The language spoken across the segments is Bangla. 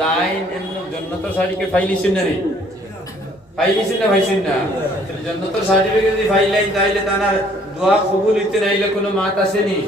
যাইন এমন জন্নতর সার্টিফিকেট ফাইলিছেন না রে না। ফাইছেন না যদি ফাইলাই তাইলে তানার দোয়া কবুল হইতে নাইলে কোনো মাত আসেনি।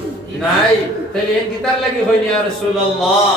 নাই তাহলে এন কিতার লাগি হয়নি আর রাসূলুল্লাহ,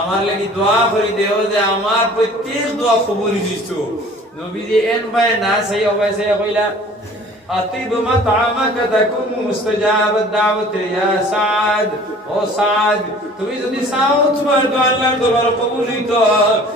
আমার লাগি দোয়া করি দেও যে আমার প্রত্যেক দোয়া কবুল হইতো নবীজি এন ভাই না, সেই অবশ্যই কইলা أطيب مطعمك تكن مستجاب الدعوة يا سعد ও সাদ তুমি যদি চাও তোমার দোয়া আল্লাহর দরবার কবুল হইতো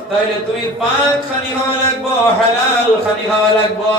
তাহলে তুমি পাক খানি খাওয়া লাগবো হালাল খানি খাওয়া লাগবো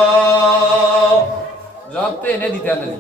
জব তো এনে দিতে লাগে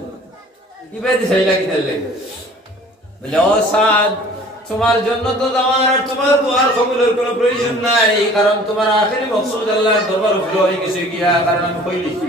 কিভাবে দিছে লাগি দিলে বলে ও সাদ তোমার জন্য তো দেওয়ার আর তোমার দোয়ার কবুলের কোনো প্রয়োজন নাই কারণ তোমার আখেরি মকসুদ আল্লাহর দরবার উপরে হয়ে গেছে গিয়া কারণ আমি কইলিছি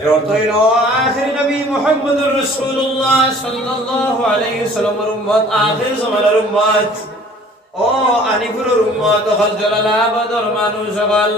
এর অর্থ হইল আখির নবী মুহাম্মদুর রাসূলুল্লাহ সাল্লাল্লাহু আলাইহি সাল্লামের উম্মত, আখির জামানার উম্মত। ও উম্মত হল মানুষ সকল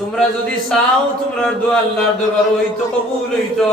তোমরা যদি চাও তোমরা দোয়া আল্লাহর দরবার হইতো কবুল হইতো।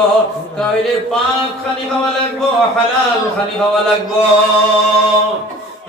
তাহলে পাক খানি খাওয়া লাগবো, হালাল খানি খাওয়া লাগবো।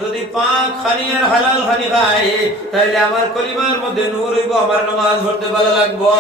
যদি পাক খানি আর হালাল খানি খাই তাহলে আমার কলিমার মধ্যে নূর হইব, আমার নামাজ পড়তে ভালো লাগবো।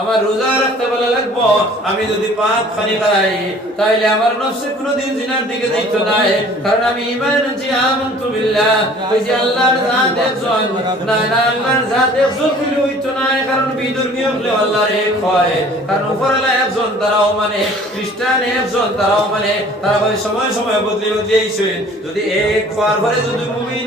আমার রোজা রাখতে ভালো লাগবো, আমি যদি পাঁচ খানি খাই, তাইলে আমার নফসে কোনোদিন জিনার দিকে যাইতো নাই কারণ আমি ঈমান আনছি, আমানতু বিল্লাহ। ওই যে আল্লাহর জাত একজন, না না, আল্লাহর জাত একজন হইলে হইতো না কারণ বিধর্মী হলে আল্লাহর এক হয়। কারণ উপরওয়ালা একজন, তারাও মানে খ্রিস্টান একজন, তারাও মানে তারা হয় সময় সময় বদলে বদলে আইছে যদি এক হওয়ার পরে যদি মুমিন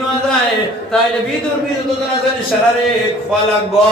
হওয়া যায় তাহলে বিধর্মী যত জন আছেন সারারে এক হওয়া লাগবো।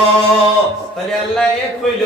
তাহলে আল্লাহ এক হইলে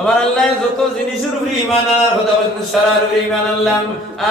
আমার আল্লাহ যত জিনিসের উপরে ঈমান আনার কথা বলেন সারার উপরে ঈমান আনলাম।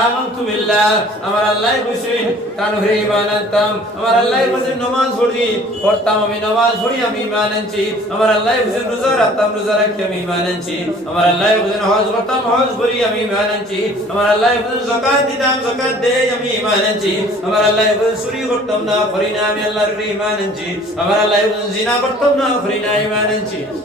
আমানতু বিল্লাহ, আমার আল্লাহ বুঝছেন তার উপরে ঈমান আনতাম। আমার আল্লাহ বুঝছেন নামাজ পড়ি, পড়তাম আমি, নামাজ পড়ি, আমি আনছি। আমার আল্লাহ বুঝছেন রোজা রাখতাম, রোজা রাখি, আমি আনছি। আমার আল্লাহ হজ করতাম, হজ করি, আমি ঈমান আনছি। আমার আল্লাহ বুঝছেন যাকাত দিতাম, যাকাত দেই, আমি আনছি। আমার আল্লাহ চুরি করতাম না, করি না, আমি আল্লাহর উপরে আনছি। আমার আল্লাহ জিনা করতাম না, করি না, ঈমান আনছি।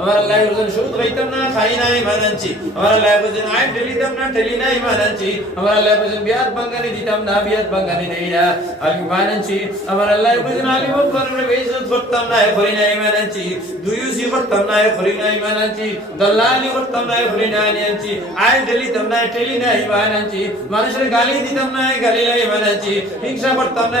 আমার আল্লাহ বুঝছেন সুদ খাইতাম না খাই না ঈমান আনছি আমার আল্লাহ বুঝছেন আইন ঠেলিতাম না ঠেলি না ঈমান আনছি আমার আল্লাহ বুঝছেন বিয়াত বাঙ্গানি দিতাম না বিয়াত বাঙ্গানি দেই না আমি ঈমান আনছি আমার আল্লাহ বুঝছেন আলিম করবে বেইজ্জত করতাম না করি না ঈমান আনছি দুইউসি করতাম না করি না ঈমান আনছি দল্লালি করতাম না করি না আনছি আইন ঠেলিতাম না ঠেলি না ঈমান আনছি মানুষের গালি দিতাম না গালি না ঈমান আনছি হিংসা করতাম না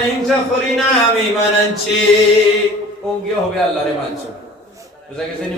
হিংসা করি না আমি ঈমান আনছি ও গিয়ে হবে আল্লাহরে মানছো বুঝা গেছে নি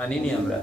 ভাই মানিনি আমরা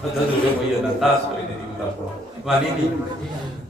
কথা দুটো কইও না তাস করে দিই তারপর মানিনি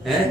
হ্যাঁ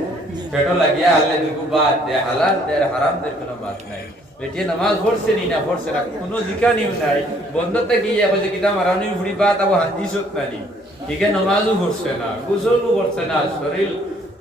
পেটো লাগিয়া আল্লাহ দুকু বাদ দে হালাল দে হারাম দে কোনো বাদ নাই বেটিয়ে নামাজ পড়ছে নি না পড়ছে না কোনো জিকানিও নাই বন্ধতে গিয়ে বলছে কিতা মারানি ফুড়ি বাত আবো হাদিসত নানি ঠিক নামাজও পড়ছে না গুসলও করছে না শরীর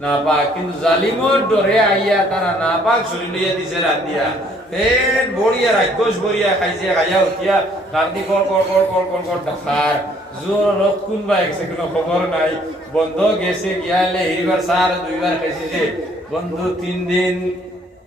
না পাক কিন্তু জালিমর ডরে আইয়া তারা না পাক শরীর লিয়ে দিছে রাতিয়া পেট বড়িয়া রাক্ষস বড়িয়া খাইছে খাইয়া উঠিয়া রান্দি কর কর কর কর কর কর ডাকার জোর রক কোন বা গেছে কোনো খবর নাই। বন্ধ গেছে গিয়ালে এইবার সার দুইবার খাইছে বন্ধু তিন দিন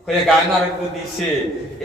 করে গান আর দিছে।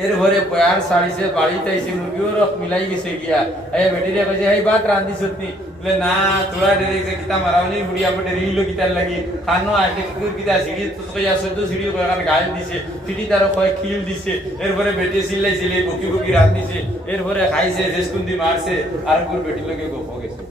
এর ভরে পয়ার সারিছে বাড়িতে আইছে মুরগিও রক মিলাই গেছে গিয়া। এই বেটিরে কইছে এই বাত রান্ধি সত্যি। বলে, না, তোরা ডেরে গেছে কিতা মারাওনি, বুড়িয়া পটে রিলো কিতার লাগি। খানো, আইতে কুকুর কিতা সিঁড়ি তো কইয়া সদ্য সিঁড়ি কয় কারণ গাল দিছে। সিঁড়ি তার কয় খিল দিছে। এর ভরে বেটি সিলাই সিলাই বকি বকি রান্ধিছে। এর ভরে খাইছে জেসকুন্দি মারছে। আর কুকুর বেটি লগে গপ গেছে।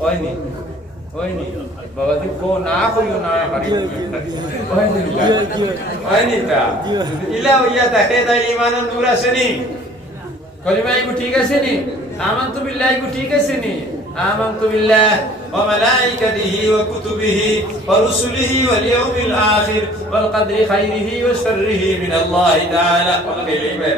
হয়নি হয়নি। বাবা দি কো না কইও না পারি হয়নি। হয়নি তাকে তাই ইমানের নূর আসেনি। কলিমা ইগু ঠিক আছে নি আমানতু বিল্লাহি ইগু ঠিক আছে নি আমানতু বিল্লাহ ওয়া মালাইকাতিহি ওয়া কুতুবিহি ওয়া রুসুলিহি ওয়াল ইয়াউমিল আখির ওয়াল কদরি খাইরিহি ওয়া শাররিহি মিন আল্লাহ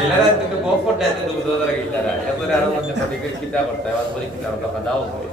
ಎಲ್ಲರೂ ಅದಕ್ಕೆ ಗೋಫೋಟ್ ಆಯ್ತು ಓದೋದ್ರಾಗ ಇಟ್ಟಾರ ಎಲ್ಲರೂ ಯಾರೋ ಒಂದು ಪಡಿಗೆ ಕಿತಾ ಬರ್ತಾರೆ ಅದು ಬರೀ ಕಿತಾ ಬರ್ತಾವ ಅದಾವ ಹೋಗಿ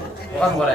ಬರ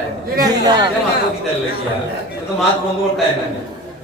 ಇದು ಮಾತು ಮುಂದ್ಕೊಳ್ತಾ ನಾನು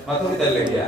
ಮಾತು ಹೋಗಿದ್ದಲ್ಲಿದ್ಯಾ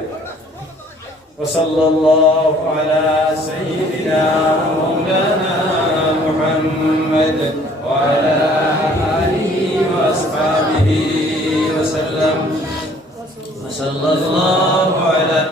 وصلى الله على سيدنا مولانا